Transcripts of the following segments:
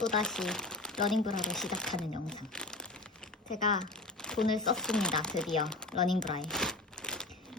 또다시 러닝브라를 시작하는 영상. 제가 돈을 썼습니다. 드디어 러닝브라에.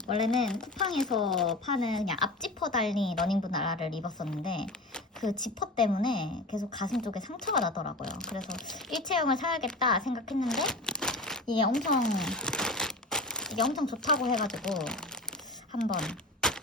원래는 쿠팡에서 파는 그냥 앞지퍼 달린 러닝브라를 입었었는데 그 지퍼 때문에 계속 가슴 쪽에 상처가 나더라고요. 그래서 일체형을 사야겠다 생각했는데 이게 엄청 이게 엄청 좋다고 해가지고 한번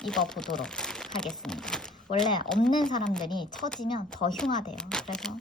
입어보도록 하겠습니다. 원래 없는 사람들이 처지면 더 흉하대요. 그래서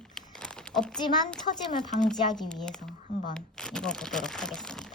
없지만 처짐을 방지하기 위해서 한번 입어보도록 하겠습니다.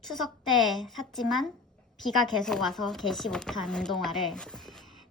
추석 때 샀지만 비가 계속 와서 개시 못한 운동화를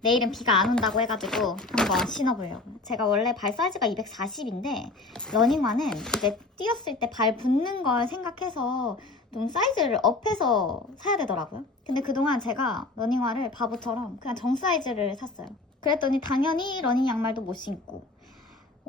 내일은 비가 안 온다고 해가지고 한번 신어보려고. 제가 원래 발 사이즈가 240인데 러닝화는 이제 뛰었을 때 발 붙는 걸 생각해서 좀 사이즈를 업해서 사야 되더라고요. 근데 그동안 제가 러닝화를 바보처럼 그냥 정 사이즈를 샀어요. 그랬더니 당연히 러닝 양말도 못 신고 어,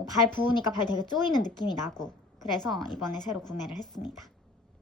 발 부으니까 발 되게 쪼이는 느낌이 나고 그래서 이번에 새로 구매를 했습니다.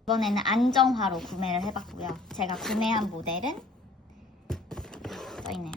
이번에는 안정화로 구매를 해봤고요. 제가 구매한 모델은 써있네요.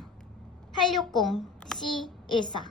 860C14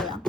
뭐야?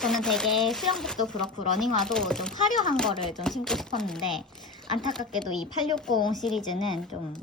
저는 되게 수영복도 그렇고 러닝화도 좀 화려한 거를 좀 신고 싶었는데 안타깝게도 이 860 시리즈는 좀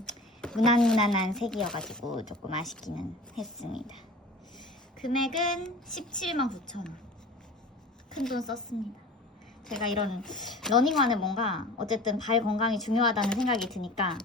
무난무난한 색이어가지고 조금 아쉽기는 했습니다. 금액은 17만 9천 원. 큰 돈 썼습니다. 제가 이런 러닝화는 뭔가 어쨌든 발 건강이 중요하다는 생각이 드니까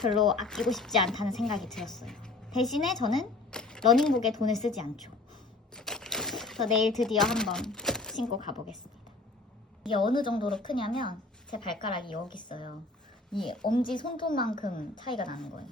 별로 아끼고 싶지 않다는 생각이 들었어요. 대신에 저는 러닝복에 돈을 쓰지 않죠. 그래서 내일 드디어 한번 신고 가보겠습니다. 이게 어느 정도로 크냐면 제 발가락이 여기 있어요. 이 엄지 손톱만큼 차이가 나는 거예요.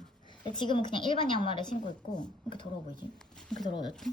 지금은 그냥 일반 양말을 신고 있고 이렇게 더러워 보이지? 이렇게 더러워졌죠?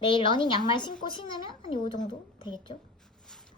내일 러닝 양말 신고 신으면 한 이 정도 되겠죠?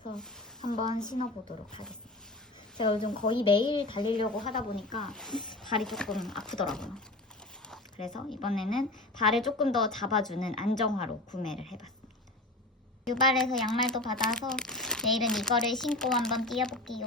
그래서 한번 신어보도록 하겠습니다. 제가 요즘 거의 매일 달리려고 하다 보니까 발이 조금 아프더라고요. 그래서 이번에는 발을 조금 더 잡아주는 안정화로 구매를 해봤습니다. 유발에서 양말도 받아서 내일은 이거를 신고 한번 뛰어볼게요.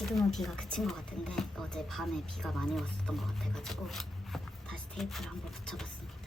지금은 비가 그친 것 같은데 어제 밤에 비가 많이 왔었던 것 같아가지고 다시 테이프를 한번 붙여봤습니다.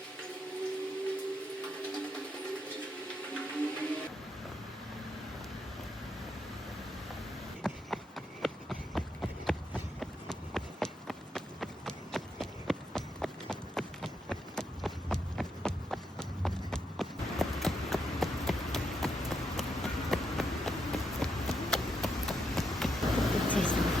붙여 있습니다.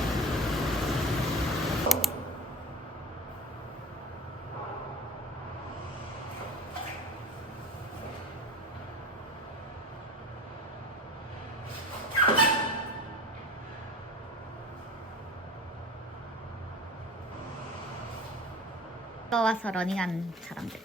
떠와서 러닝하는 사람들.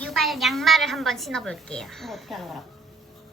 유발 양말을 한번 신어볼게요. 이거 어떻게 하는 거라고?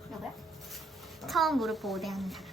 이거야? 처음 무릎 보호대 하는 사람.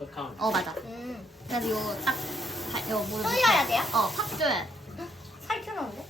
어카운트. 어 맞아. 음. 그래서 요딱 요 무릎. 쏠려야 돼요? 어팍 돼. 살이 튀어나오는데?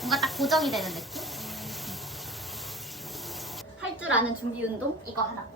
뭔가 딱 고정이 되는 느낌? 할 줄 아는 준비 운동 이거 하나.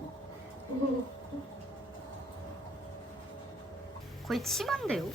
거의 치마인데요?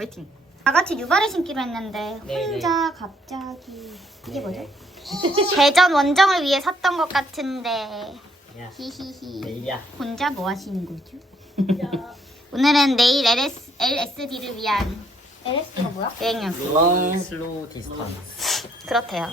화이팅. 다 같이 유발을 신기로 했는데 네네. 혼자 갑자기 이게 네. 뭐죠? 대전 원정을 위해 샀던 것 같은데 야, 히히히 내일이야. 혼자 뭐 하시는 거죠? 오늘은 내일 LS, LSD를 위한 LSD가 뭐야? 여행 연습 롱 슬로우 디스턴스. 그렇대요.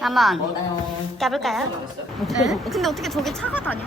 한번. 가볼까요? 네? 근데 어떻게 저게 차가 다녀?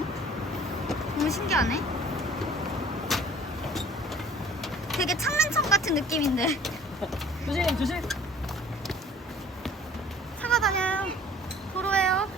너무 신기하네. 되게 창문청 같은 느낌인데 조심 조심. 차가 다녀요. 도로예요.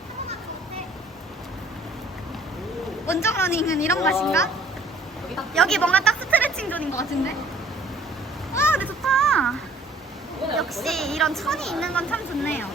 원정 러닝은 이런 맛인가? 여기 뭔가 딱 스트레칭 존인 것 같은데? 와, 근데 좋다. 역시 이런 천이 있는 건 참 좋네요.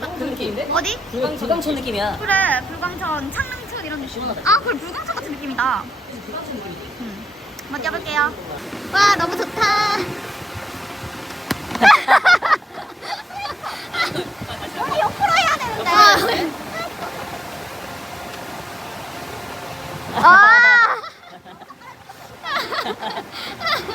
딱그 느낌인데? 어디? 불광 불광천 느낌이야. 그래, 불광천, 창릉천 이런 느낌. 아, 그래, 불광천 같은 느낌이다. 음. 한번 뛰어볼게요. 와, 너무 좋다.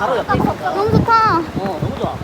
바로 옆에 있어. 너무 좋다. 어 너무 좋아.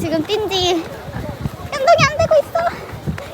지금 뛴지 연동이 안 되고 있어.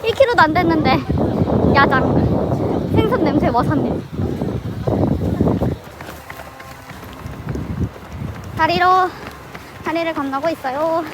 1km도 안 됐는데 야장 생선 냄새 머선님. 다리로 다리를 건너고 있어요.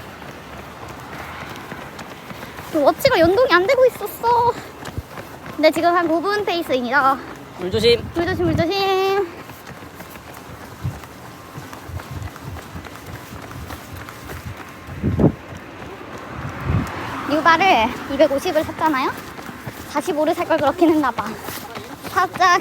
그 워치가 연동이 안 되고 있었어. 근데 지금 한 9분 페이스입니다. 물 조심. 물 조심, 물 조심. 뉴 바를 250을 샀잖아요. 45를 살 걸 그렇긴 했나 봐. 살짝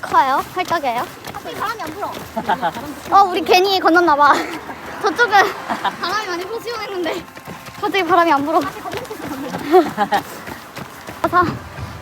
커요. 헐떡여요. 갑자기 바람이 안 불어. 어, 우리 괜히 건넜나 봐. 저쪽은 바람이 많이 불어 시원했는데 갑자기 바람이 안 불어. 그래서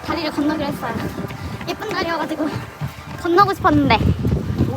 다리를 건너기로 했어요. 예쁜 날이어가지고 건너고 싶었는데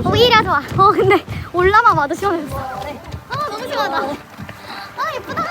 오히려 좋아. 어 근데 올라만 와도 시원해졌어. 아 너무 시원하다. 아 예쁘다.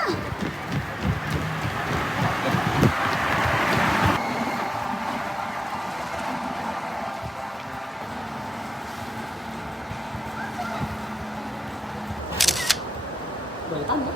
너 이거 땄냐?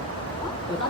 어?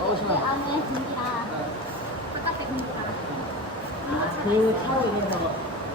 어. 안에 바깥에. 그 있는 거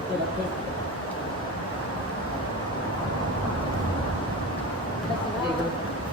이렇게. 근데 이거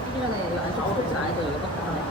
뛰기 전에 이거 안 이거 빡빡하네.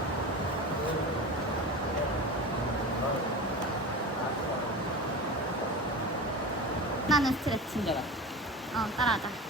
나는 스트레칭. 신기하다. 어 따라하자.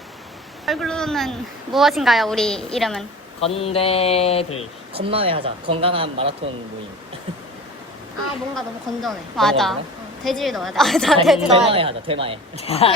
얼굴로는 무엇인가요 우리 이름은? 건대글 건만에 하자. 건강한 마라톤 모임. 아 뭔가 너무 건전해. 맞아. 뭐가 돼지를 넣어야 돼. 아, 자 돼지 넣어야 대마에 돼. 하자. 대마에.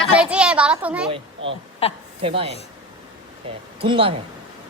돼지의 마라톤 해? 뭐해? 어. 대마에. 네. 돈마에.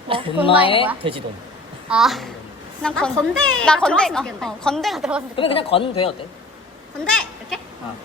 뭐? 돈마에 뭐야? 돼지돈. 아. 난나 건, 건대가 나 건대, 들어갔으면. 어, 어, 건대가 들어갔으면. 그러면 그냥 건대 어때? 건대 이렇게? 어.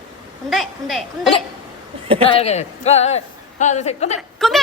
건대 건대 건대. 건대. 자 이렇게. 하나, 하나 둘 셋. 건대. 건대!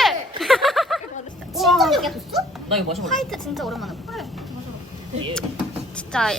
7.6이야 줬어? 나 이거 마셔볼래? 화이트 진짜 오랜만에 봐. 진짜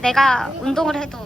내가 운동을 해도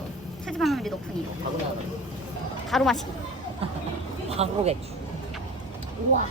체지 방률이 높은 이유. 바구나. 바로 마시기. 바구게. 우와.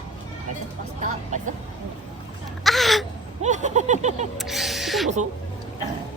맛있어? 맛있다. 맛있어? 좀 보소.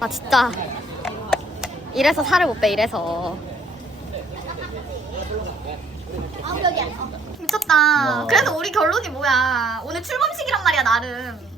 아 진짜. 이래서 살을 못 빼 이래서. 아 여기야. 미쳤다. 와. 그래서 우리 결론이 뭐야? 오늘 출범식이란 말이야 나름.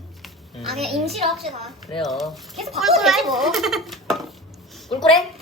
아 그냥 임시로 합시다. 그래요. 계속 되지 뭐. 꿀꿀해?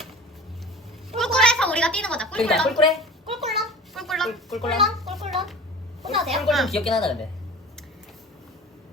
꿀꿀해서 우리가 뛰는. 그러니까 꿀꿀럼. 꿀꿀해? 꿀꿀럼. 꿀꿀럼. 꿀꿀랑? 꿀꿀럼. 혼나도 돼요? 꿀꿀 좀 귀엽긴 하다 근데.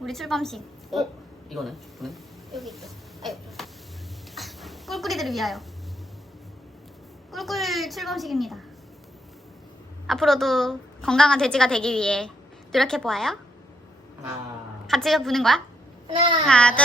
우리 출범식. 어? 이거는? 이거는? 여기 있어. 아유. 꿀꿀이들을 위하여. 꿀꿀 출범식입니다. 앞으로도 건강한 돼지가 되기 위해 노력해 보아요. 하나. 같이 부는 거야? 하나. 하나, 둘,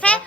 셋.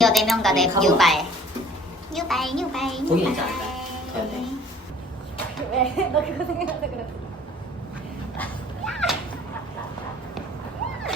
여네명다내 유발. 유발, 유발, 거기 유발. 있지 않을까? 가야 돼.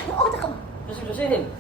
어 잠깐만. 조심 조심.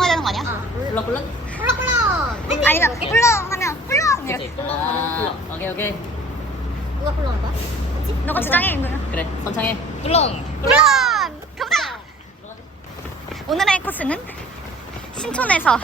우리 뭐 구호 같은 거 해야 되는 거 아니야? 꿀렁꿀렁? 꿀렁꿀렁. 아니면 꿀렁 하면 꿀렁 이렇게. 그치? 아, 오케이 오케이. 누가 꿀렁한 거야? 너가 주장해. 그래 선창해. 꿀렁. 꿀렁! 갑니다! 오늘의 코스는 신촌에서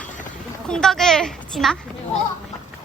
공덕을 지나 어,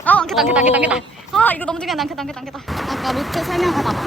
안겠다, 안겠다, 안겠다, 안겠다. 아, 이거 너무 중요하다, 안겠다, 안겠다, 안겠다. 아까 루트 설명하다가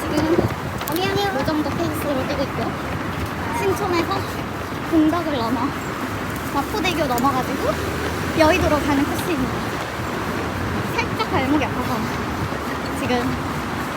지금 미안해요. 이 정도 페이스로 뛰고 있고요. 신촌에서 공덕을 넘어 마포대교 넘어가지고 여의도로 가는 코스입니다. 살짝 지금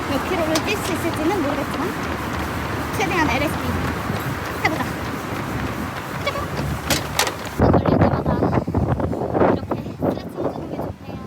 몇 킬로를 뛸 수 있을지는 모르겠지만 최대한 LSD 해보자. 또 걸릴 때마다 이렇게 스트레칭 해주는 게 좋대요.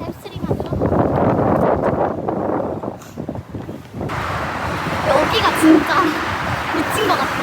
햄스트링하도록. 여기가 진짜 미친 것 같아.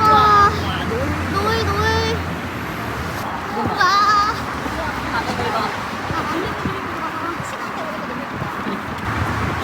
와, 노을 노을. 와. 아, 많이 걸리구나. 시간대 오래거든요.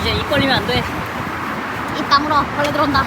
이제 입 걸리면 안 돼. 입 다물어. 벌레 들어온다.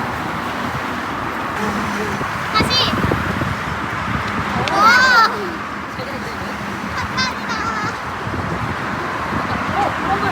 다시. 와. 감사합니다. 어, 허물,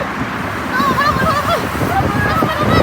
허물, 허물. 허물, 허물.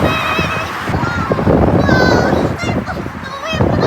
와, 진짜 예뻐. 너무 예쁘다.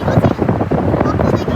이거지. 아프네,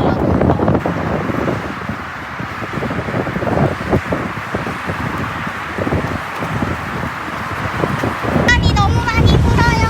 바람이 너무 많이 불어요.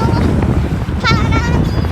바람이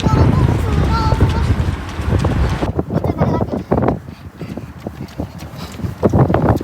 너무 불어. 어제 내가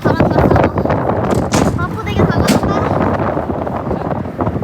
바람 불어서 마포대교 다 건넜다.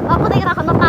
마포대교 다 건넜다.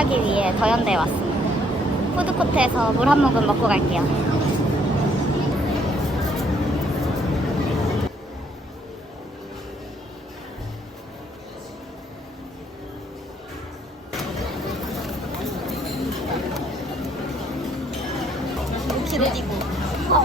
하기 위해 더현대에 왔습니다. 푸드코트에서 물 한 모금 먹고 갈게요.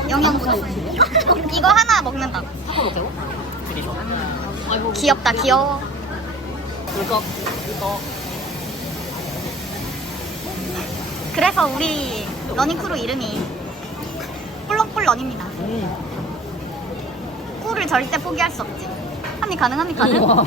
영양분 이거 하나. 아이고, 귀엽다 귀여워 물꺽, 물꺽. 그래서 우리 러닝크루 이름이 뿔럭뿔 런입니다 음. 꿀을 절대 포기할 수 없지 한입 가능 한입 가능 우와.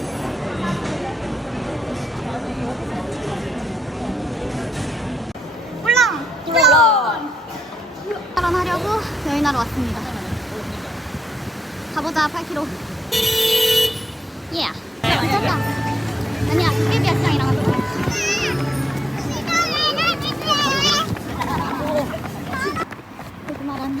고구마란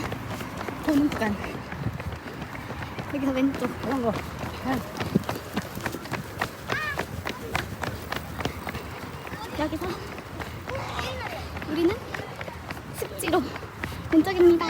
보는 구간. 여기서 왼쪽 그런 거. 여기서 우리는 습지로 왼쪽입니다.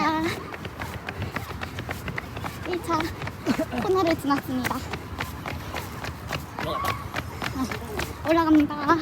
1차 코너를 지났습니다. 들어갔다. 올라갑니다.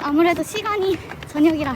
아무래도 시간이 저녁이라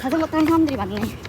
자전거 타는 사람들이 많네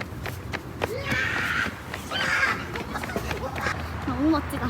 너무 멋지다.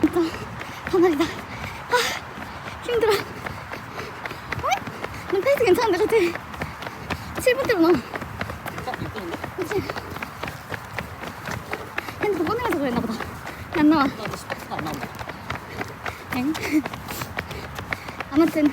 진짜 하늘이다 아, 힘들어 어? 난 페이스 괜찮은데 같아 7분대로 나와 딱 이쁘는데? 그치? 핸드폰 꺼내면서 그랬나 보다 안 나와 나도 10분 안 나온다. 엥? 아무튼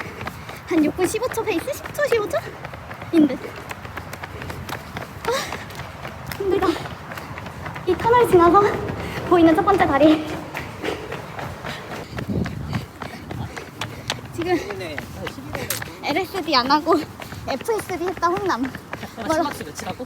한 6분 15초 페이스? 10초 15초? 인듯 아, 힘들다 이 터널 지나서 보이는 첫 번째 다리 지금 네. LSD 안 하고 FSD 했다 혼남 뭐야? 심박수 몇이라고?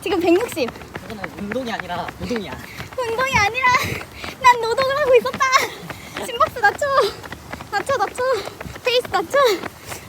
지금 160 그거는 운동이 아니라 노동이야. 운동이 아니라 난 노동을 하고 있었다. 심박수 낮춰. 낮춰 낮춰. 페이스 낮춰.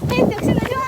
페이스 역시나 좋아.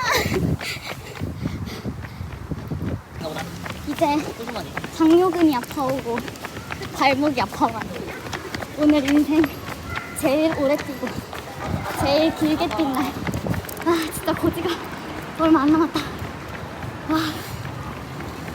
나보다 이제. 장요근이 아파오고 발목이 아파와. 오늘 인생 제일 오래 뛰고 제일 길게 뛴 날. 아 진짜 고지가 얼마 안 남았다. 와.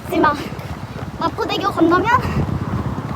마지막 마포대교 건너면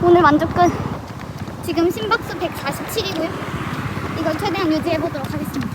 오늘 만족끝. 지금 심박수 147이고요. 이걸 최대한 유지해 보도록 하겠습니다.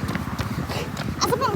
아, 소품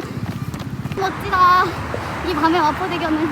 멋지다. 이 밤의 마포대교는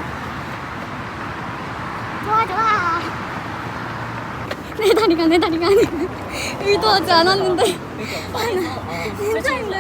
좋아 좋아. 내 다리가 내 다리가 아니고 의도하지 않았는데. 아, 나 진짜 힘들어.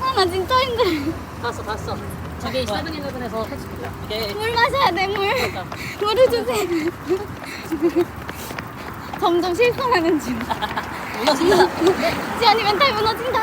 아, 아, 나 진짜 힘들어. 다 왔어 저기 세븐일레븐에서 택시 불러 이게 물 마셔야 돼, 물. 그러니까 물을 주세요. 점점 실성하는 중. 무너진다 지안이 멘탈 무너진다.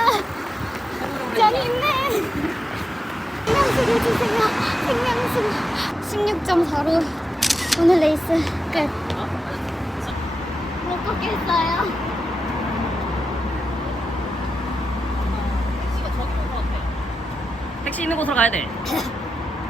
지안이 힘내. 생명수를 주세요. 생명수. 16.4로 오늘 레이스 끝. 못 걷겠어요. 택시 있는 곳으로 가야 돼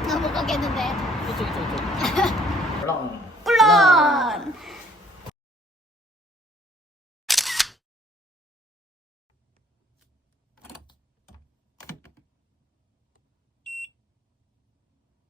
나 못 걷겠는데. 이쪽 이쪽 이쪽 올라가는 꿀런.